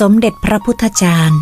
สมเด็จพระพุทธจารย์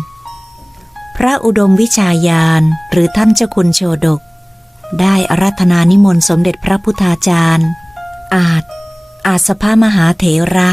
พระอุดมวิชาญาณหรือท่านเจ้าคุณโชดก ได้อารัธนานิมนต์สมเด็จพระพุทธาจารย์ อาจ อาสภามหาเถระ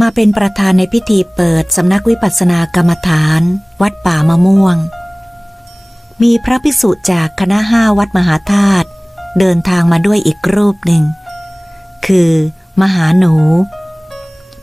มาเป็นประธานในพิธีเปิดสำนักวิปัสสนากรรมฐาน วัดป่ามะม่วง มีพระภิกษุจากคณะห้าวัดมหาธาตุเดินทางมาด้วยอีกรูปหนึ่ง คือ มหาหนู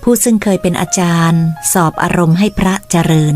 ผู้ซึ่งเคยเป็นอาจารย์ สอบอารมณ์ให้พระเจริญ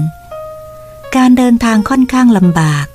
การเดินทางค่อนข้างลำบาก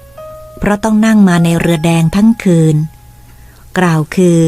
เพราะต้องนั่งมาในเรือแดงทั้งคืน กล่าวคือ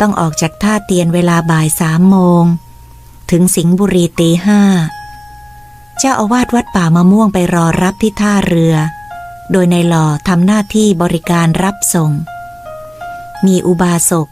ต้องออกจากท่าเตียนเวลาบ่ายสามโมง ถึงสิงห์บุรีตีห้าเจ้าอาวาสวัดป่ามะม่วงไปรอรับที่ท่าเรือ โดยในหล่อทำหน้าที่บริการรับส่ง มีอุบาสก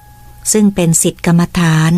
ซึ่งเป็นสิทธิกรรมฐาน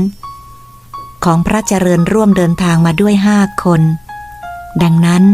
ของพระเจริญร่วมเดินทางมาด้วยห้าคน ดังนั้น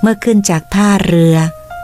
เมื่อขึ้นจากท่าเรือ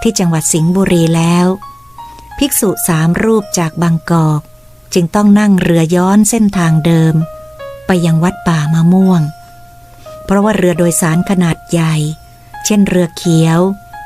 ที่จังหวัดสิงห์บุรีแล้ว ภิกษุสามรูปจากบางกอก จึงต้องนั่งเรือย้อนเส้นทางเดิม ไปยังวัดป่ามะม่วง เพราะว่าเรือโดยสารขนาดใหญ่ เช่นเรือเขียว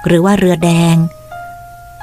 หรือว่าเรือแดง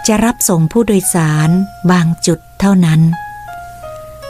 จะรับส่งผู้โดยสารบางจุดเท่านั้น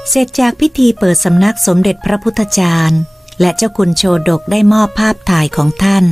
เสร็จจากพิธีเปิดสำนักสมเด็จพระพุทธจารย์ และเจ้าคุณโชดกได้มอบภาพถ่ายของท่าน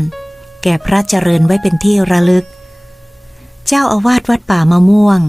แก่พระเจริญไว้เป็นที่ระลึก เจ้าอาวาสวัดป่ามะม่วง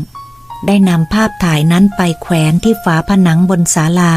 ได้นำภาพถ่ายนั้นไปแขวนที่ฝาผนังบนศาลา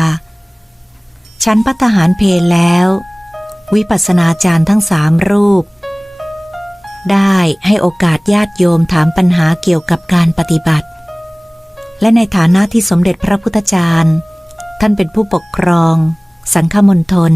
ชั้นพัฒหารเพลแล้ว วิปัสสนาจารย์ทั้งสามรูป ได้ให้โอกาสญาติโยมถามปัญหาเกี่ยวกับการปฏิบัติ และในฐานะที่สมเด็จพระพุทธจารย์ ท่านเป็นผู้ปกครอง สังฆมณฑล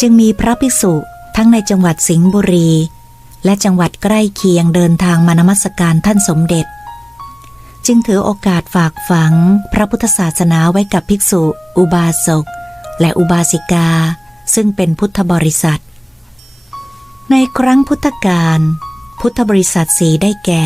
จึงมีพระภิกษุทั้งในจังหวัดสิงห์บุรี และจังหวัดใกล้เคียงเดินทางมานมัสการท่านสมเด็จ จึงถือโอกาสฝากฝังพระพุทธศาสนาไว้กับภิกษุ อุบาสก และอุบาสิกา ซึ่งเป็นพุทธบริษัท ในครั้งพุทธกาลพุทธบริษัทสีได้แก่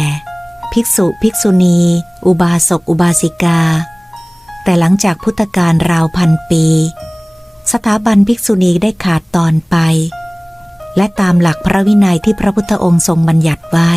ภิกษุ ภิกษุณี อุบาสก อุบาสิกา แต่หลังจากพุทธกาลราวพันปี สถาบันภิกษุณีได้ขาดตอนไป และตามหลักพระวินัยที่พระพุทธองค์ทรงบัญญัติไว้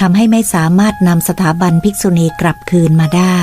ทำให้ไม่สามารถนำสถาบันภิกษุณีกลับคืนมาได้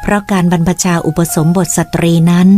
เพราะการบรรพชาอุปสมบทสตรีนั้น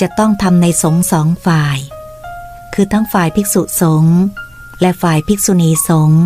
จะต้องทำในสงสองฝ่าย คือทั้งฝ่ายภิกษุสงฆ์และฝ่ายภิกษุณีสงฆ์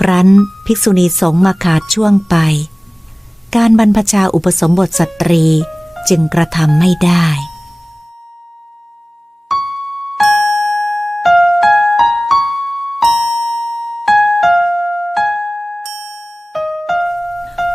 ครั้นภิกษุณีสงฆ์มาขาดช่วงไป การบรรพชาอุปสมบทสตรีจึงกระทำไม่ได้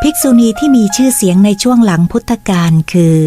ภิกษุณีที่มีชื่อเสียงในช่วงหลังพุทธกาลคือ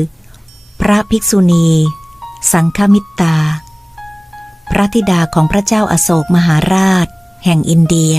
พระภิกษุณี สังฆมิตา พระธิดาของพระเจ้าอาโศกมหาราช แห่งอินเดีย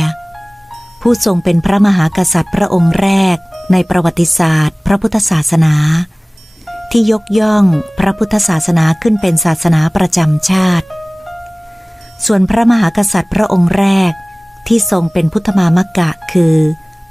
ผู้ทรงเป็นพระมหากษัตริย์พระองค์แรก ในประวัติศาสตร์ พระพุทธศาสนา ที่ยกย่องพระพุทธศาสนาขึ้นเป็นศาสนาประจำชาติ ส่วนพระมหากษัตริย์พระองค์แรกที่ทรงเป็นพุทธมามกะคือ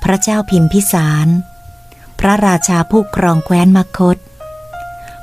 พระเจ้าพิมพิสาร พระราชาผู้ครองแคว้นมคต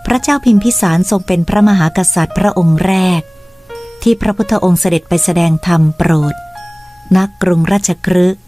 พระเจ้าพิมพิสารทรงเป็นพระมหากษัตริย์พระองค์แรก ที่พระพุทธองค์เสด็จไปแสดงธรรมโปรด นักกรุงราชกฤห์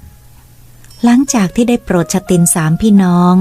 หลังจากที่ได้โปรดชตินสามพี่น้อง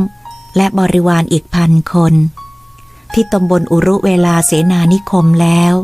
และบริวารอีกพันคน ที่ตำบลอุรุเวลาเสนานิคมแล้ว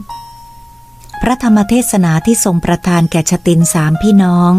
พระธรรมเทศนาที่ทรงประทานแก่ชตินสามพี่น้อง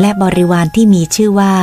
และบริวารที่มีชื่อว่า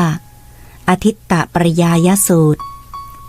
อาทิตตปริยายสูตร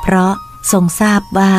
เพราะทรงทราบว่า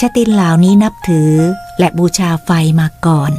ชตินเหล่านี้นับถือและบูชาไฟมาก่อน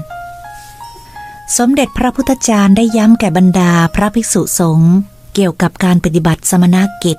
สมเด็จพระพุทธจารย์ได้ย้ำแก่บรรดาพระภิกษุสงฆ์ เกี่ยวกับการปฏิบัติสมณกิจ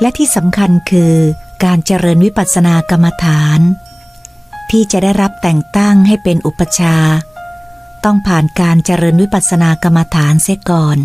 และที่สำคัญคือการเจริญวิปัสสนากรรมฐาน ที่จะได้รับแต่งตั้งให้เป็นอุปชา ต้องผ่านการเจริญวิปัสสนากรรมฐานเสียก่อน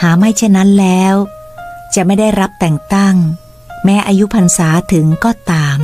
หาไม่เช่นนั้นแล้ว จะไม่ได้รับแต่งตั้ง แม้อายุพรรษาถึงก็ตาม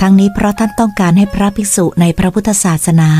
ทั้งนี้เพราะท่านต้องการให้พระภิกษุในพระพุทธศาสนา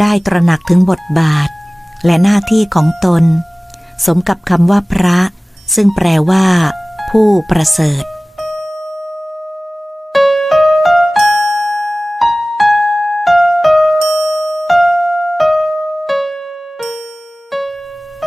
ได้ตระหนักถึงบทบาท และหน้าที่ของตน สมกับคำว่าพระ ซึ่งแปลว่า ผู้ประเสริฐ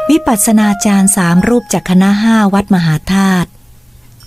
วิปัสสนาจารย์สามรูปจากคณะห้าวัดมหาธาตุ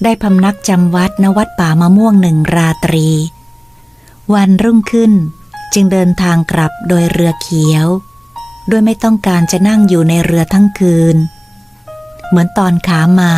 ได้พำนักจำวัดณวัดป่ามะม่วงหนึ่งราตรี วันรุ่งขึ้น จึงเดินทางกลับโดยเรือเขียว โดยไม่ต้องการจะนั่งอยู่ในเรือทั้งคืน เหมือนตอนขามา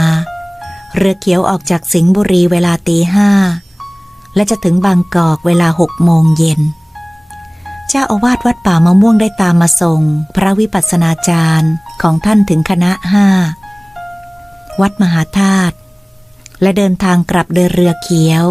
เรือเขียวออกจากสิงห์บุรีเวลาตีห้าและจะถึงบางกอกเวลาหกโมงเย็น เจ้าอาวาสวัดป่ามะม่วงได้ตามมาส่ง พระวิปัสสนาจารย์ของท่านถึงคณะห้าวัดมหาธาตุและเดินทางกลับโดยเรือเขียว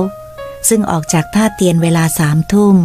ซึ่งออกจากท่าเตียนเวลาสามทุ่ม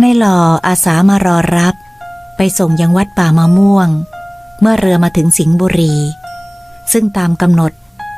ในหล่ออาสามารอรับ ไปส่งยังวัดป่ามะม่วง เมื่อเรือมาถึงสิงห์บุรี ซึ่งตามกำหนด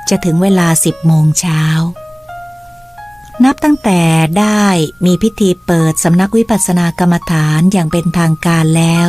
จะถึงเวลาสิบโมงเช้า นับตั้งแต่ได้มีพิธีเปิดสำนักวิปัสสนากรรมฐานอย่างเป็นทางการแล้ว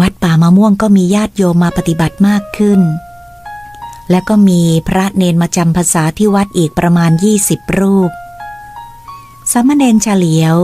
วัดป่ามะม่วงก็มีญาติโยมมาปฏิบัติมากขึ้น และก็มีพระเนนมาจำภาษาที่วัดอีกประมาณ 20 รูปสามเณรเฉลียว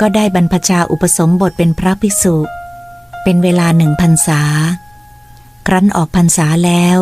ก็ได้บรรพชาอุปสมบทเป็นพระภิกษุ เป็นเวลาหนึ่งพรรษา ครั้นออกพรรษาแล้ว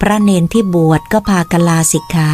พระเนนที่บวชก็พากลาสิกขา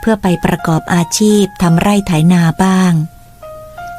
เพื่อไปประกอบอาชีพทำไร่ไถนาบ้าง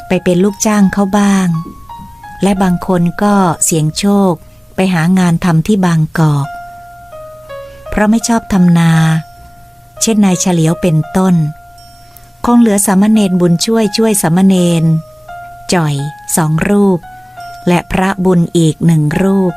ไปเป็นลูกจ้างเขาบ้าง และบางคนก็เสี่ยงโชคไปหางานทำที่บางกอก เพราะไม่ชอบทำนา เช่นนายเฉลียวเป็นต้น คงเหลือสามเณรบุญช่วยช่วยสามเณรจ่อยสองรูป และพระบุญอีกหนึ่งรูป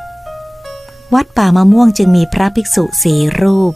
วัดป่ามะม่วงจึงมีพระภิกษุสี่รูป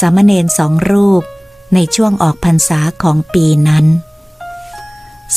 สามเณรสองรูป ในช่วงออกพรรษาของปีนั้น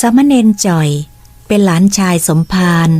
สามเณรจ่อยเป็นหลานชายสมภาร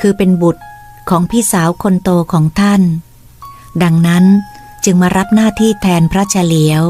คือเป็นบุตรของพี่สาวคนโตของท่าน ดังนั้นจึงมารับหน้าที่แทนพระเฉลียว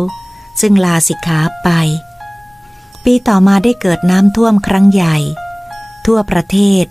ซึ่งลาสิกขาไป ปีต่อมาได้เกิดน้ำท่วมครั้งใหญ่ ทั่วประเทศ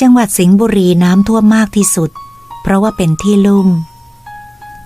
จังหวัดสิงห์บุรีน้ำท่วมมากที่สุด เพราะว่าเป็นที่ลุ่ม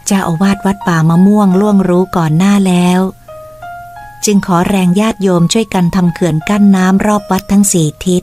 เจ้าอาวาสวัดป่ามะม่วงล่วงรู้ก่อนหน้าแล้ว จึงขอแรงญาติโยมช่วยกันทำเขื่อนกั้นน้ำรอบวัดทั้งสี่ทิศ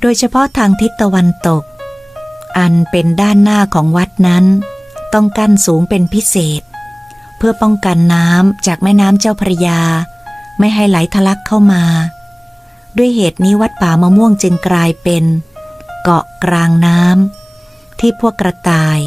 โดยเฉพาะทางทิศตะวันตก อันเป็นด้านหน้าของวัดนั้น ต้องกั้นสูงเป็นพิเศษ เพื่อป้องกันน้ำจากแม่น้ำเจ้าพระยา ไม่ให้ไหลทะลักเข้ามา ด้วยเหตุนี้วัดป่ามะม่วงจึงกลายเป็น เกาะกลางน้ำที่พวกกระต่าย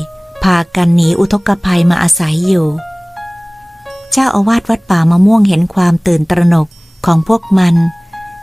พากันหนีอุทกภัยมาอาศัยอยู่ เจ้าอาวาสวัดป่ามะม่วงเห็นความตื่นตระหนกของพวกมัน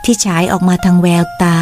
ที่ฉายออกมาทางแววตา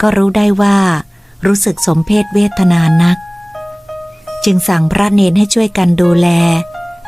ก็รู้ได้ว่ารู้สึกสมเพศเวทนานัก จึงสั่งพระเนนให้ช่วยกันดูแล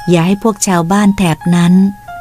อย่าให้พวกชาวบ้านแถบนั้น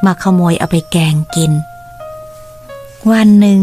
มาขโมยเอาไปแกงกิน วันหนึ่ง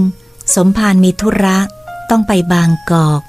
สมภารมีธุระต้องไปบางกอก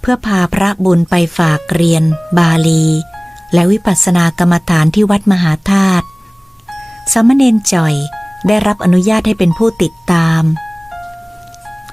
เพื่อพาพระบุญไปฝากเรียน บาลี และวิปัสสนากรรมฐานที่วัดมหาธาตุสามเณรจ่อยได้รับอนุญาตให้เป็นผู้ติดตาม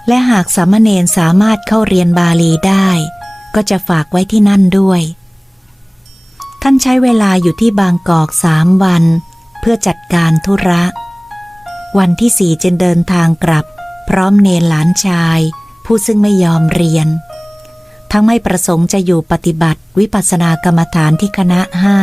และหากสามเณรสามารถเข้าเรียนบาลีได้ ก็จะฝากไว้ที่นั่นด้วย ท่านใช้เวลาอยู่ที่บางกอกสามวันเพื่อจัดการธุระ วันที่สี่จึงเดินทางกลับ พร้อมเนรหลานชาย ผู้ซึ่งไม่ยอมเรียน ทั้งไม่ประสงค์จะอยู่ปฏิบัติวิปัสสนากรรมฐานที่คณะห้า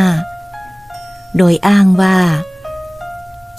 โดยอ้างว่า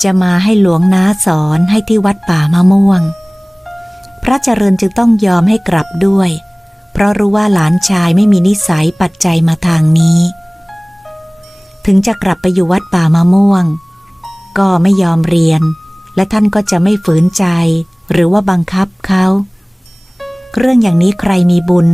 จะมาให้หลวงน้าสอนให้ที่วัดป่ามะม่วง พระเจริญจึงต้องยอมให้กลับด้วย เพราะรู้ว่าหลานชายไม่มีนิสัยปัจจัยมาทางนี้ ถึงจะกลับไปอยู่วัดป่ามะม่วง ก็ไม่ยอมเรียน และท่านก็จะไม่ฝืนใจ หรือว่าบังคับเขา เรื่องอย่างนี้ใครมีบุญ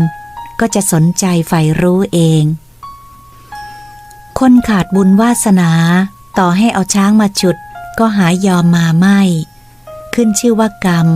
ก็จะสนใจใฝ่รู้เอง คนขาดบุญวาสนา ต่อให้เอาช้างมาฉุด ก็หายอมมาไม่ ขึ้นชื่อว่ากรรม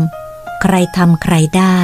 ใครทำใครได้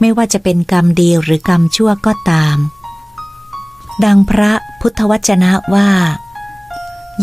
ไม่ว่าจะเป็นกรรมดีหรือกรรมชั่วก็ตาม ดังพระพุทธวจนะว่า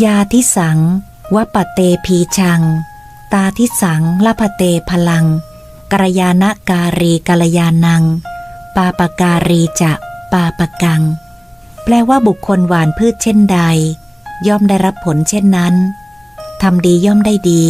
ยาทิสัง วปเตพีชัง ตาทิสังละพเตพลังกรยาณการีกาลยานัง ปาปการีจะปาปกัง แปลว่าบุคคลหวานพืชเช่นใด ย่อมได้รับผลเช่นนั้นทำดีย่อมได้ดี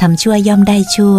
ทำชั่วย่อมได้ชั่ว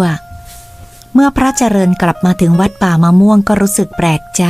เมื่อพระเจริญกลับมาถึงวัดป่ามะม่วงก็รู้สึกแปลกใจ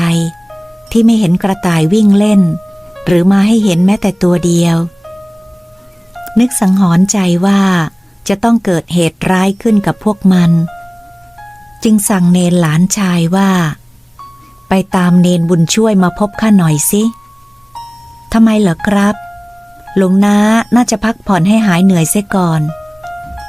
ที่ไม่เห็นกระต่ายวิ่งเล่น หรือมาให้เห็นแม้แต่ตัวเดียว นึกสังหรณ์ใจว่าจะต้องเกิดเหตุร้ายขึ้นกับพวกมัน จึงสั่งเนนหลานชายว่า ไปตามเนนบุญช่วยมาพบข้าหน่อยสิทำไมเหรอครับ หลวงน้าน่าจะพักผ่อนให้หายเหนื่อยเสียก่อน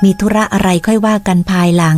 มีธุระอะไรค่อยว่ากันภายหลัง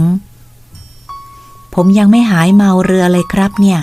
ผมยังไม่หายเมาเรือเลยครับเนี่ย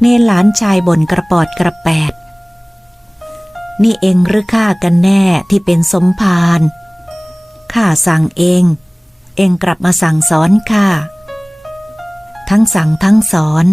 เนนหลานชายบ่นกระปอดกระแปด นี่เองหรือข้ากันแน่ที่เป็นสมภารข้าสั่งเอง เองกลับมาสั่งสอนข้าทั้งสั่งทั้งสอน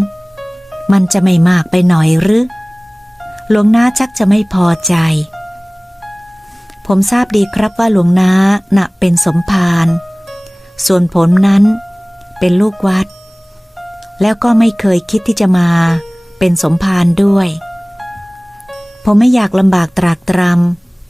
มันจะไม่มากไปหน่อยหรือหลวงน้าชักจะไม่พอใจ ผมทราบดีครับว่าหลวงน้าน่ะเป็นสมภารส่วนผมนั้นเป็นลูกวัด แล้วก็ไม่เคยคิดที่จะมาเป็นสมภารด้วย ผมไม่อยากลำบากตรากตร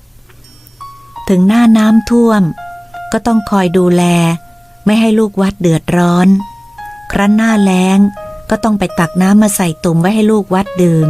ำ ถึงหน้าน้ำท่วม ก็ต้องคอยดูแล ไม่ให้ลูกวัดเดือดร้อน ครั้นหน้าแล้งก็ต้องไปตักน้ำมาใส่ตุ่มไว้ให้ลูกวัดดื่ม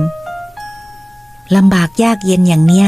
ลำบากยากเย็นอย่างเนี้ย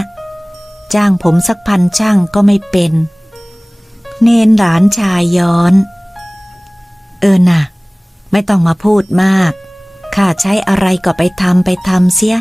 จ้างผมสักพันช่างก็ไม่เป็น เนนหลานชายย้อน เออน่ะ ไม่ต้องมาพูดมาก ข้าใช้อะไรก็ไปทำไปทำเสีย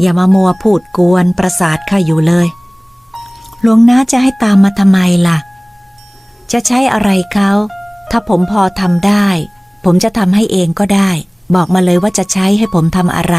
อย่ามามัวพูดกวนประสาทข้าอยู่เลย หลวงน้าจะให้ตามมาทำไมล่ะ จะใช้อะไรเขาถ้าผมพอทำได้ ผมจะทำให้เองก็ได้ บอกมาเลยว่าจะใช้ให้ผมทำอะไร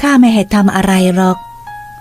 ข้าไม่ให้ทำอะไรหรอก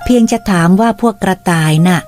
เพียงจะถามว่าพวกกระต่ายน่ะ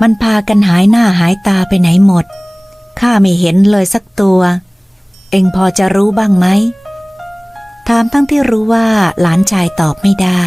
มันพากันหายหน้าหายตาไปไหนหมดข้าไม่เห็นเลยสักตัว เองพอจะรู้บ้างไหม ถามทั้งที่รู้ว่าหลานชายตอบไม่ได้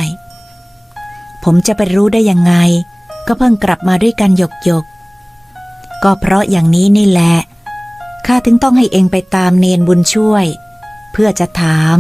ผมจะไปรู้ได้ยังไง ก็เพิ่งกลับมาด้วยกันหยกหยก ก็เพราะอย่างนี้นี่แหละ ข้าถึงต้องให้เองไปตามเนนบุญช่วย เพื่อจะถาม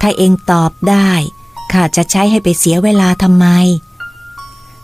ถ้าเองตอบได้ข้าจะใช้ให้ไปเสียเวลาทำไม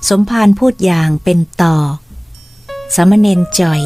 สมภารพูดอย่างเป็นต่อสามเณรจ่อย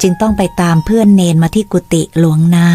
จึงต้องไปตามเพื่อนเนนมาที่กุฏิหลวงนา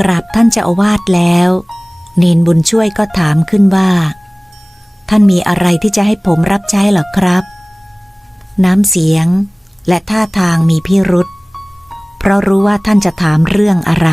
กราบท่านเจ้าอาวาสแล้ว เนนบุญช่วยก็ถามขึ้นว่า ท่านมีอะไรที่จะให้ผมรับใช้หรอครับ น้ำเสียงและท่าทางมีพิรุษ เพราะรู้ว่าท่านจะถามเรื่องอะไร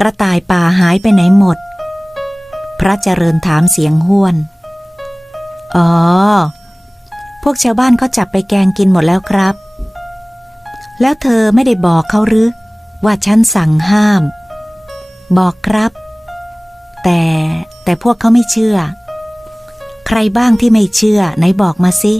กระต่ายป่าหายไปไหนหมด พระเจริญถามเสียงห้วน อ๋อ พวกชาวบ้านเขาจับไปแกงกินหมดแล้วครับ แล้วเธอไม่ได้บอกเขาหรือ ว่าฉันสั่งห้าม บอกครับ แต่แต่พวกเขาไม่เชื่อ ใครบ้างที่ไม่เชื่อไหนบอกมาสิ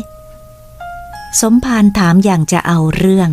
สมภารถามอย่างจะเอาเรื่อง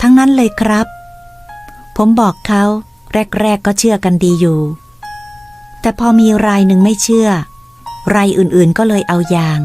ทั้งนั้นเลยครับ ผมบอกเขาแรกๆก็เชื่อกันดีอยู่ แต่พอมีรายหนึ่งไม่เชื่อ ไรอื่นๆก็เลยเอาอย่าง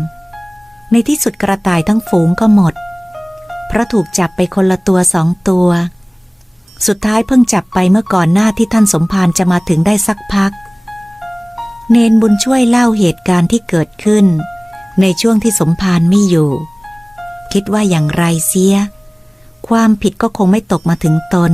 ในที่สุดกระต่ายทั้งฝูงก็หมด เพราะถูกจับไปคนละตัวสองตัว สุดท้ายเพิ่งจับไปเมื่อก่อนหน้าที่ท่านสมภารจะมาถึงได้สักพัก เนนบุญช่วยเล่าเหตุการณ์ที่เกิดขึ้น ในช่วงที่สมภารไม่อยู่ คิดว่าอย่างไรเสีย ความผิดก็คงไม่ตกมาถึงตน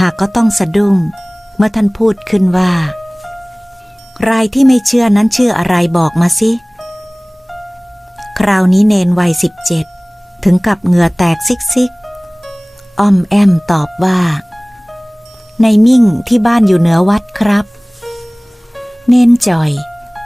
หากก็ต้องสะดุ้ง เมื่อท่านพูดขึ้นว่า รายที่ไม่เชื่อนั้นเชื่ออะไรบอกมาสิ คราวนี้เนนวัยสิบเจ็ดถึงกับเหงื่อแตกซิกซิกอ้อมแอมตอบว่า ในมิ่งที่บ้านอยู่เหนือวัดครับ เนนจ่อย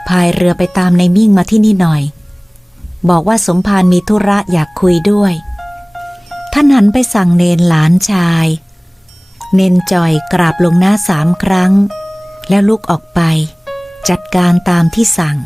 พายเรือไปตามในมิ่งมาที่นี่หน่อย บอกว่าสมภารมีธุระอยากคุยด้วย ท่านหันไปสั่งเนนหลานชาย เนนจ่อยกราบลงหน้าสามครั้ง แล้วลุกออกไป จัดการตามที่สั่ง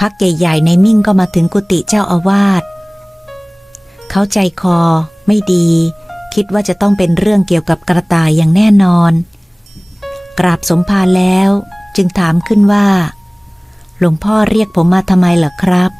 พักใหญ่ๆในมิ่งก็มาถึงกุฏิเจ้าอาวาสเขาใจคอไม่ดี คิดว่าจะต้องเป็นเรื่องเกี่ยวกับกระต่ายอย่างแน่นอน กราบสมภารแล้วจึงถามขึ้นว่า หลวงพ่อเรียกผมมาทำไมเหรอครับ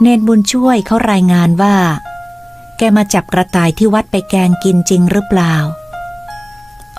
เนนบุญช่วยเขารายงานว่า แกมาจับกระต่ายที่วัดไปแกงกินจริงหรือเปล่า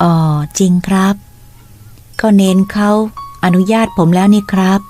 อ๋อจริงครับ ก็เนนเขา อนุญาตผมแล้วนี่ครับ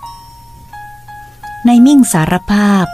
ในมิ่งสารภาพ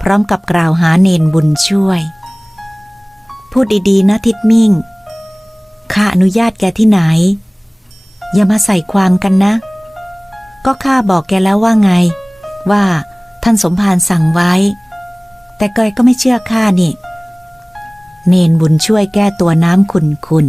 พร้อมกับกล่าวหาเนนบุญช่วย พูดดีๆ นะทิดมิ่ง ข้าอนุญาตแกที่ไหน อย่ามาใส่ความกันนะ ก็ข้าบอกแกแล้วว่าไง ว่าท่านสมภารสั่งไว้ แต่แกก็ไม่เชื่อข้านี่ เนนบุญช่วยแก้ตัวน้ำขุนขุน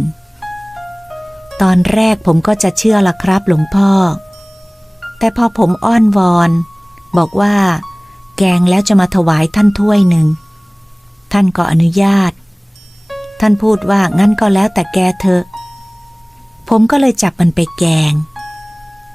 ตอนแรกผมก็จะเชื่อละครับหลวงพ่อ แต่พอผมอ้อนวอน บอกว่า แกงแล้วจะมาถวายท่านถ้วยหนึ่ง ท่านก็อนุญาต ท่านพูดว่างั้นก็แล้วแต่แกเถอะ ผมก็เลยจับมันไปแกง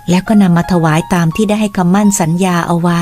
แล้วก็นำมาถวายตามที่ได้ให้คำมั่นสัญญาเอาไว้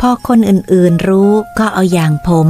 พอคนอื่นๆรู้ก็เอาอย่างผม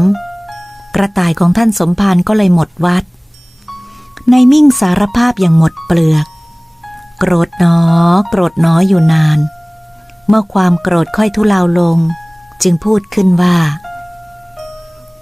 กระต่ายของท่านสมภารก็เลยหมดวัด ในมิ่งสารภาพอย่างหมดเปลือก โกรธหนอ โกรธหนออยู่นาน เมื่อความโกรธค่อยทุเลาลง จึงพูดขึ้นว่า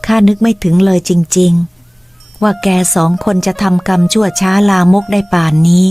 ข้านึกไม่ถึงเลยจริง ๆ ว่าแกสองคนจะทำกรรมชั่วช้าลามกได้ป่านนี้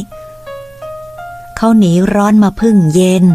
เขาหนีร้อนมาพึ่งเย็น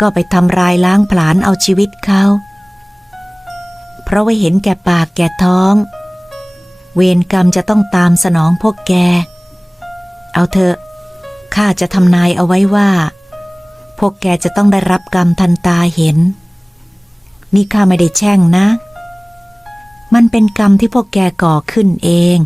ก็ไปทำลายล้างผลาญเอาชีวิตเขา เพราะว่าเห็นแก่ปากแก่ท้อง เวรกรรมจะต้องตามสนองพวกแก เอาเถอะ ข้าจะทำนายเอาไว้ว่า พวกแกจะต้องได้รับกรรมทันตาเห็น นี่ข้าไม่ได้แช่งนะ มันเป็นกรรมที่พวกแกก่อขึ้นเอง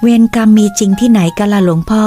เวรกรรมมีจริงที่ไหนกันล่ะหลวงพ่อ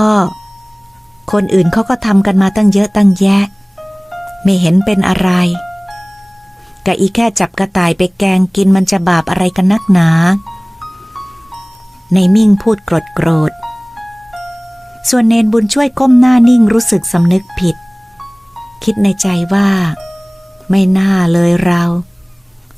คนอื่นเขาก็ทำกันมาตั้งเยอะตั้งแยะ ไม่เห็นเป็นอะไรกะอีแค่จับกระต่ายไปแกงกินมันจะบาปอะไรกันนักหนา ในมิ่งพูดโกรธโกรธ ส่วนเนนบุญช่วยก้มหน้านิ่งรู้สึกสำนึกผิด คิดในใจว่า ไม่น่าเลยเรา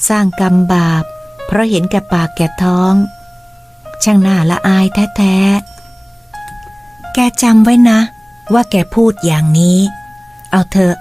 สร้างกรรมบาป เพราะเห็นแก่ปากแก่ท้อง ช่างน่าละอายแท้ๆ แกจำไว้นะ ว่าแกพูดอย่างนี้ เอาเถอะ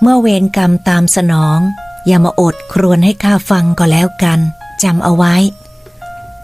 เมื่อเวรกรรมตามสนอง อย่ามาอดครวญให้ข้าฟังก็แล้วกันจำเอาไว้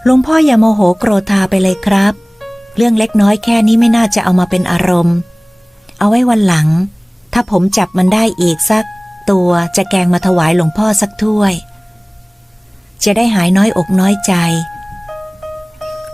หลวงพ่ออย่าโมโหโกรธาไปเลยครับ เรื่องเล็กน้อยแค่นี้ไม่น่าจะเอามาเป็นอารมณ์ เอาไว้วันหลัง ถ้าผมจับมันได้อีกสัก ตัวจะแกงมาถวายหลวงพ่อสักถ้วย จะได้หายน้อยอกน้อยใจ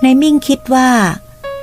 ในมิ่งคิดว่า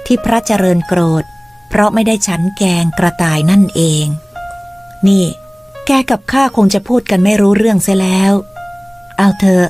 ที่พระเจริญโกรธ เพราะไม่ได้ฉันแกงกระต่ายนั่นเอง นี่ แกกับข้าคงจะพูดกันไม่รู้เรื่องเสียแล้ว เอาเถอะ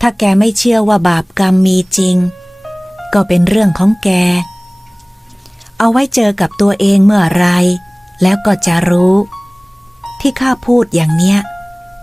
ถ้าแกไม่เชื่อว่าบาปกรรมมีจริง ก็เป็นเรื่องของแก เอาไว้เจอกับตัวเองเมื่อไร แล้วก็จะรู้ ที่ข้าพูดอย่างเนี้ย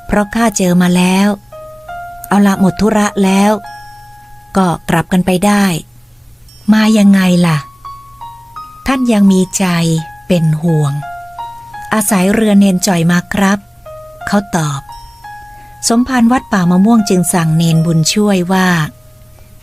เพราะข้าเจอมาแล้ว เอาละหมดธุระแล้ว ก็กลับกันไปได้ มายังไงล่ะ ท่านยังมีใจเป็นห่วง อาศัยเรือเนนจ่อยมาครับ เขาตอบ สมภารวัดป่ามะม่วงจึงสั่งเนนบุญช่วยว่า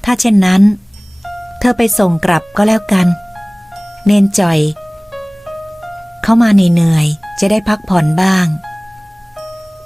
ถ้าเช่นนั้น เธอไปส่งกลับก็แล้วกัน เนนจ่อย เข้ามาเหนื่อยๆจะได้พักผ่อนบ้าง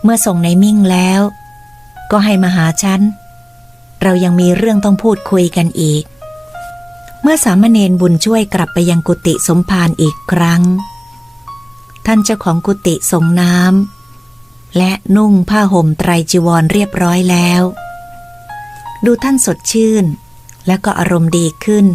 เมื่อส่งในมิ่งแล้ว ก็ให้มาหาฉัน เรายังมีเรื่องต้องพูดคุยกันอีก เมื่อสามเณรบุญช่วยกลับไปยังกุฏิสมภารอีกครั้ง ท่านเจ้าของกุฏิส่งน้ำและนุ่งผ้าห่มไตรจีวรเรียบร้อยแล้ว ดูท่านสดชื่น และก็อารมณ์ดีขึ้น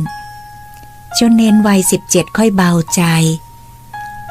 จนเนนวัยสิบเจ็ดค่อยเบาใจ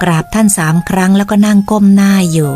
กราบท่านสามครั้งแล้วก็นั่งก้มหน้าอยู่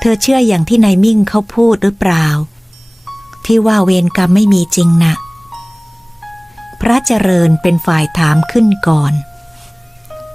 เธอเชื่ออย่างที่นายมิ่งเขาพูดหรือเปล่า ที่ว่าเวรกรรมไม่มีจริงนะพระเจริญเป็นฝ่ายถามขึ้นก่อน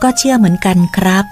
ก็เชื่อเหมือนกันครับ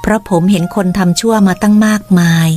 เพราะผมเห็นคนทำชั่วมาตั้งมากมาย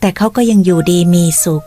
แต่เขาก็ยังอยู่ดีมีสุข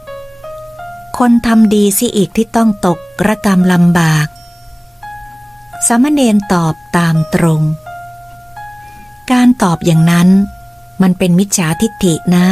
คนทำดีสิอีกที่ต้องตกกระกรรมลำบาก สามเณรตอบตามตรง การตอบอย่างนั้น มันเป็นมิจฉาทิฏฐินะ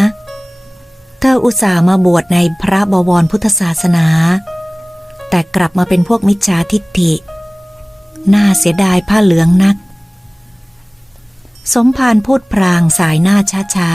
เธออุตส่าห์มาบวชในพระบวรพุทธศาสนา แต่กลับมาเป็นพวกมิจฉาทิฏฐิ น่าเสียดายผ้าเหลืองนัก สมภารพูดพรางสายหน้าช้า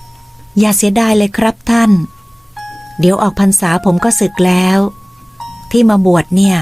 ๆ อย่าเสียดายเลยครับท่าน เดี๋ยวออกพรรษาผมก็ศึกแล้ว ที่มาบวชเนี่ย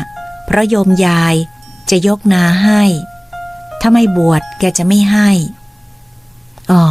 เพราะโยมยายจะยกนาให้ ถ้าไม่บวชแกจะไม่ให้ อ๋อ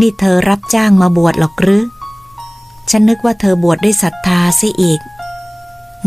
นี่เธอรับจ้างมาบวชหรอกหรือ ฉันนึกว่าเธอบวชด้วยศรัทธาซิอีก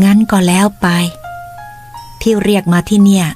งั้นก็แล้วไป ที่เรียกมาที่เนี่ย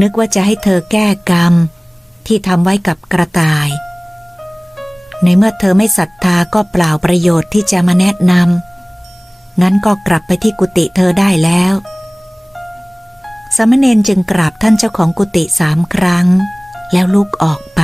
นึกว่าจะให้เธอแก้กรรม ที่ทำไว้กับกระต่าย ในเมื่อเธอไม่ศรัทธาก็เปล่าประโยชน์ที่จะมาแนะนำงั้นก็กลับไปที่กุฏิเธอได้แล้วสามเณรจึงกราบท่านเจ้าของกุฏิสามครั้ง แล้วลุกออกไป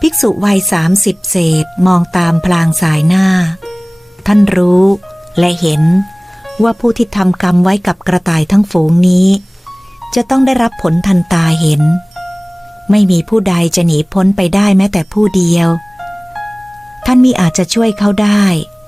ภิกษุวัยสามสิบเศษมองตามพลางสายหน้า ท่านรู้และเห็นว่าผู้ที่ทำกรรมไว้กับกระต่ายทั้งฝูงนี้ จะต้องได้รับผลทันตาเห็น ไม่มีผู้ใดจะหนีพ้นไปได้แม้แต่ผู้เดียว ท่านมีอาจจะช่วยเขาได้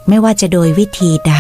ไม่ว่าจะโดยวิธีใด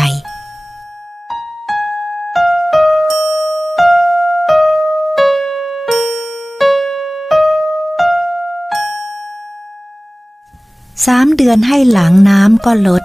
สามเดือนให้หลังน้ำก็ลด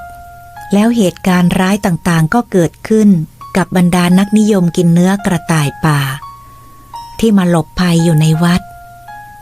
แล้วเหตุการณ์ร้ายต่างๆก็เกิดขึ้นกับบรรดานักนิยมกินเนื้อกระต่ายป่า ที่มาหลบภัยอยู่ในวัด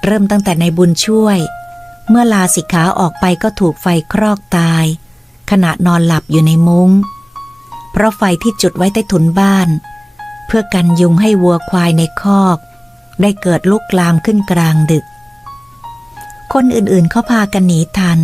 เริ่มตั้งแต่ในบุญช่วย เมื่อลาสิกขาออกไปก็ถูกไฟครอกตาย ขณะนอนหลับอยู่ในมุง้ง เพราะไฟที่จุดไว้ใต้ถุนบ้าน เพื่อกันยุงให้วัวควายในคอก ได้เกิดลุกลามขึ้นกลางดึก คนอื่นๆเขาพากันหนีทัน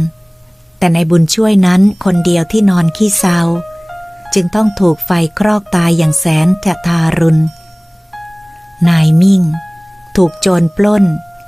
แต่ในบุญช่วยนั้นคนเดียวที่นอนขี้เศร้าจึงต้องถูกไฟครอกตายอย่างแสนจะทารุณ นายมิ่ง ถูกโจรปล้น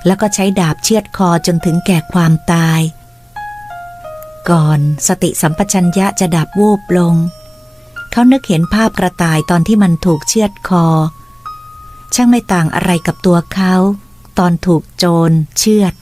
แล้วก็ใช้ดาบเชือดคอจนถึงแก่ความตาย ก่อนสติสัมปชัญญะจะดับวูบลง เขานึกเห็นภาพกระต่ายตอนที่มันถูกเชือดคอ ช่างไม่ต่างอะไรกับตัวเขา ตอนถูกโจรเชือด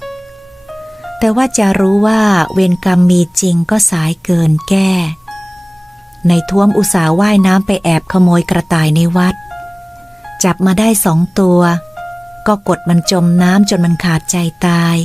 แต่ว่าจะรู้ว่าเวรกรรมมีจริงก็สายเกินแก้ ในท้วมอุตสาห์ว่ายน้ำไปแอบขโมยกระต่ายในวัด จับมาได้สองตัว ก็กดมันจมน้ำจนมันขาดใจตาย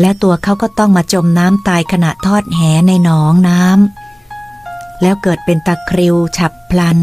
และตัวเขาก็ต้องมาจมน้ำตายขณะทอดแหในหนองน้ำแล้วเกิดเป็นตะคริวฉับพลัน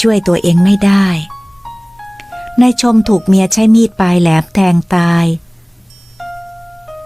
ช่วยตัวเองไม่ได้นายชมถูกเมียใช้มีดปลายแหลมแทงตาย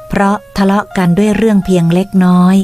เพราะทะเลาะกันด้วยเรื่องเพียงเล็กน้อย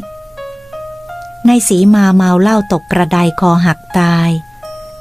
ในสีมาเมาเหล้าตกกระไดคอหักตาย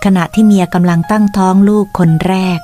ขณะที่เมียกำลังตั้งท้องลูกคนแรก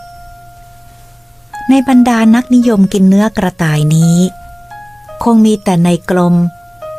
ในบรรดานักนิยมกินเนื้อกระต่ายนี้ คงมีแต่ในกลม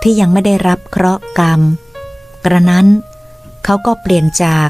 ที่ยังไม่ได้รับเคราะห์กรรม กระนั้นเขาก็เปลี่ยนจาก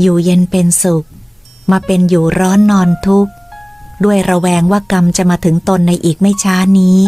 อยู่เย็นเป็นสุข มาเป็นอยู่ร้อนนอนทุกข์ ด้วยระแวงว่ากรรมจะมาถึงตนในอีกไม่ช้านี้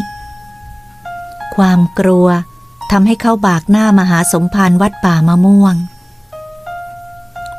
ความกลัวทำให้เขาบากหน้ามาหาสมภารวัดป่ามะม่วง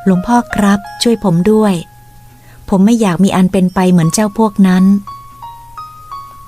หลวงพ่อครับช่วยผมด้วย ผมไม่อยากมีอันเป็นไปเหมือนเจ้าพวกนั้น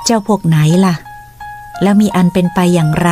เจ้าพวกไหนล่ะ แล้วมีอันเป็นไปอย่างไร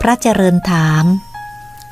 พระเจริญถาม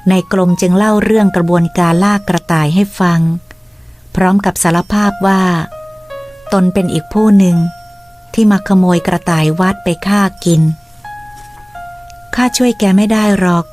ในกรมจึงเล่าเรื่องกระบวนการลากกระต่ายให้ฟัง พร้อมกับสารภาพว่า ตนเป็นอีกผู้หนึ่ง ที่มาขโมยกระต่ายวัดไปฆ่ากิน ข้าช่วยแกไม่ได้หรอก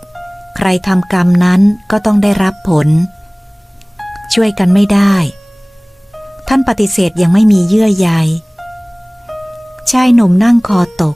ใครทำกรรมนั้นก็ต้องได้รับผล ช่วยกันไม่ได้ ท่านปฏิเสธยังไม่มีเยื่อใยชายหนุ่มนั่งคอตก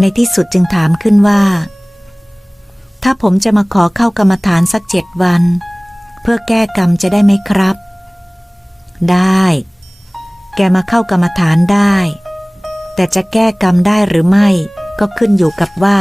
ในที่สุดจึงถามขึ้นว่า ถ้าผมจะมาขอเข้ากรรมฐานสักเจ็ดวัน เพื่อแก้กรรมจะได้ไหมครับ ได้ แกมาเข้ากรรมฐานได้ แต่จะแก้กรรมได้หรือไม่ ก็ขึ้นอยู่กับว่า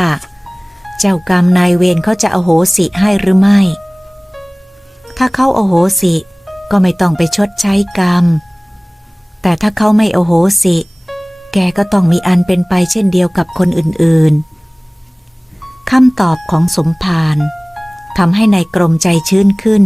เจ้ากรรมนายเวรเขาจะอโหสิให้หรือไม่ ถ้าเขาโอโหสิ ก็ไม่ต้องไปชดใช้กรรม แต่ถ้าเขาไม่โอโหสิ แกก็ต้องมีอันเป็นไปเช่นเดียวกับคนอื่นๆคำตอบของสมภารทำให้ในายกรมใจชื้นขึ้น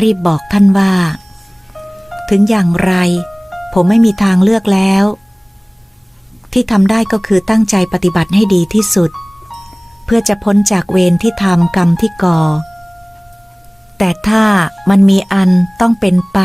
รีบบอกท่านว่า ถึงอย่างไร ผมไม่มีทางเลือกแล้ว ที่ทำได้ก็คือตั้งใจปฏิบัติให้ดีที่สุด เพื่อจะพ้นจากเวรที่ทำกรรมที่ก่อ แต่ถ้ามันมีอันต้องเป็นไป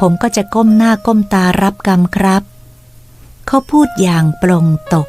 ผมก็จะก้มหน้าก้มตารับกรรมครับ เขาพูดอย่างปรงตก